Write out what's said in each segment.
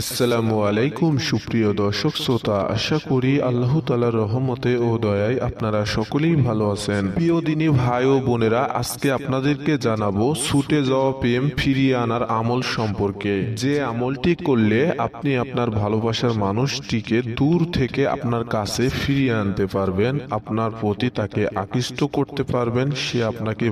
আসসালামু আলাইকুম, সুপ্রিয় দর্শক শ্রোতা, আশা করি আল্লাহ তালার রহমতে ও দয়ায় আপনারা সকলেই ভালো আছেন। প্রিয় দিনী ভাই ও বোনেরা, আজকে আপনাদেরকে জানাব ছুটে যাওয়া প্রেম ফিরিয়ে আনার আমল সম্পর্কে। যে আমলটি করলে আপনি আপনার ভালোবাসার মানুষটিকে দূর থেকে আপনার কাছে ফিরিয়ে আনতে পারবেন, আপনার প্রতি তাকে আকৃষ্ট করতে পারবেন, সে আপনাকে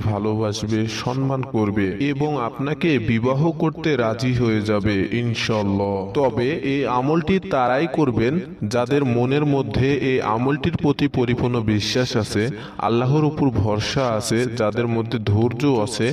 ভালোবাসবে, সম্মান করবে এবং আপনাকে বিবাহ করতে রাজি হয়ে যাবে ইনশাল্লাহ তবে এই আমলটি তারাই করবেন যাদের মনের মধ্যে এই আমলটির প্রতি পরিপূর্ণ বিশ্বাস আছে, আল্লাহর উপর ভরসা আছে, যাদের মধ্যে ধৈর্য আছে,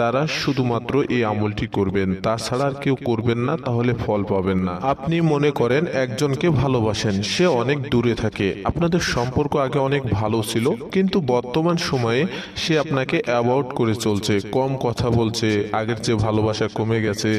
তারা শুধুমাত্র এই আমলটি করবেন। তাছাড়া আর কেউ করবেন না, তাহলে ফল পাবেন না। আপনি মনে করেন একজনকে ভালোবাসেন, সে অনেক দূরে থাকে। আপনাদের সম্পর্ক আগে অনেক ভালো ছিল, কিন্তু বর্তমান সময়ে সে আপনাকে অ্যাভয়েড করে চলছে, কম কথা বলছে, আগের যে ভালোবাসা কমে গেছে।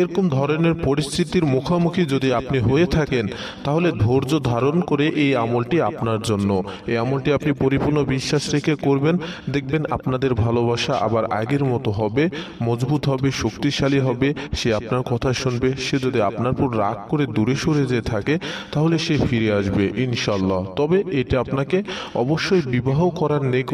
এরকম ধরনের পরিস্থিতির মুখোমুখি যদি আপনি হয়ে থাকেন, তাহলে ধৈর্য ধারণ করে এই আমলটি আপনার জন্য। এই আমলটি আপনি পরিপূর্ণ বিশ্বাস রেখে করবেন। দেখবেন আপনাদের ভালোবাসা আবার আগের মতো হবে, মজবুত হবে, শক্তিশালী হবে। সে আপনার কথা শুনবে, সে যদি আপনার উপর রাগ করে দূরে সরে যেয়ে থাকে, তাহলে সে ফিরে আসবে ইনশাল্লাহ তবে এটা আপনাকে অবশ্যই বিবাহ করার নেক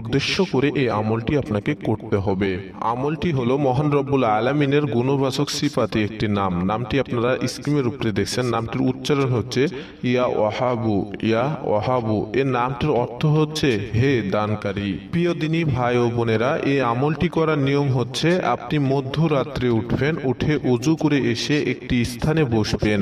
উদ্দেশ্য করে এই আমলটি আপনাকে করতে হবে। আমলটি হলো মহান রব্বুল আলমিনের গুণবাচক সিপাতি একটি নাম। নামটি আপনারা স্ক্রিমের উপরে দেখছেন, নামটির উচ্চারণ হচ্ছে, ইয়া ওয়াহাবু ইয়া ওয়াহাবু। এর নামটির অর্থ হচ্ছে, হে দানকারী। প্রিয় দিনী ভাই ও বোনেরা এই আমলটি করার নিয়ম হচ্ছে, আপনি মধ্যরাত্রে উঠবেন, উঠে উজু করে এসে একটি স্থানে বসবেন।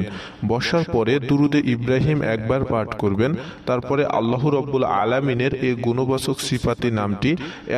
বসার পরে দুরুদে ইব্রাহিম একবার পাঠ করবেন। তারপরে আল্লাহ রব্বুল আলামিনের এই গুণবাচক সিপাতি নামটি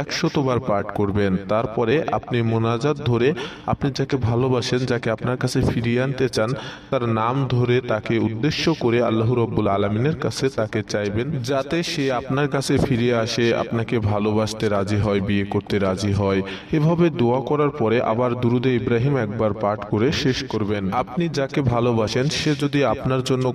একশতবার পাঠ করবেন। তারপরে আপনি মোনাজাত ধরে আপনি যাকে ভালোবাসেন, যাকে আপনার কাছে ফিরিয়ে আনতে চান তার নাম ধরে তাকে উদ্দেশ্য করে আল্লাহ রব্বুল আলমিনের কাছে তাকে চাইবেন, যাতে সে আপনার কাছে ফিরে আসে, আপনাকে ভালোবাসতে রাজি হয়, বিয়ে করতে রাজি হয়। এভাবে দোয়া করার পরে আবার দুরুদে ইব্রাহিম একবার পাঠ করে শেষ করবেন। আপনি যাকে ভালোবাসেন, সে যদি আপনার জন্য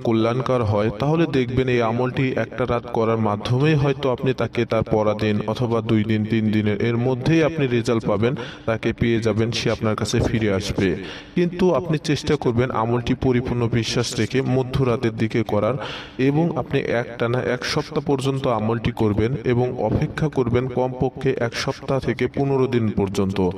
কল্যাণকর হয়, তাহলে দেখবেন এই আমলটি একটা রাত করার মাধ্যমেই হয়তো আপনি তাকে তার পরাদিন অথবা দুই দিন, তিন দিনের এর মধ্যেই আপনি রেজাল্ট পাবেন, তাকে পেয়ে যাবেন, সে আপনার কাছে ফিরে আসবে। কিন্তু আপনি চেষ্টা করবেন আমলটি পরিপূর্ণ বিশ্বাস রেখে মধ্যরাতের দিকে করার এবং আপনি এক টানা এক সপ্তাহ পর্যন্ত আমলটি করবেন এবং অপেক্ষা করবেন কমপক্ষে এক সপ্তাহ থেকে পনেরো দিন পর্যন্ত।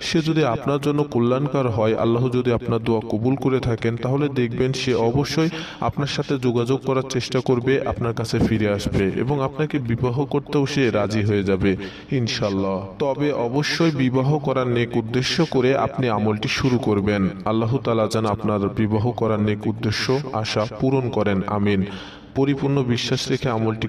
সে যদি আপনার জন্য কল্যাণকর হয়, আল্লাহ যদি আপনার দোয়া কবুল করে থাকেন, তাহলে দেখবেন সে অবশ্যই আপনার সাথে যোগাযোগ করার চেষ্টা করবে, আপনার কাছে ফিরে আসবে এবং আপনাকে বিবাহ করতেও সে রাজি হয়ে যাবে ইনশাল্লাহ তবে অবশ্যই বিবাহ করার নেক উদ্দেশ্য করে আপনি আমলটি শুরু করবেন। আল্লাহ তালা যেন আপনার বিবাহ করার নেক উদ্দেশ্য, আশা পূরণ করেন, আমিন। পরিপূর্ণ বিশ্বাস রেখে আমলটি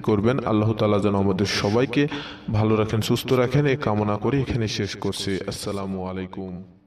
করবেন। আল্লাহ তালা যেন আমাদের সবাইকে ভালো রাখেন, সুস্থ রাখেন। এ কামনা করে এখানে শেষ করছি। আসসালামু আলাইকুম।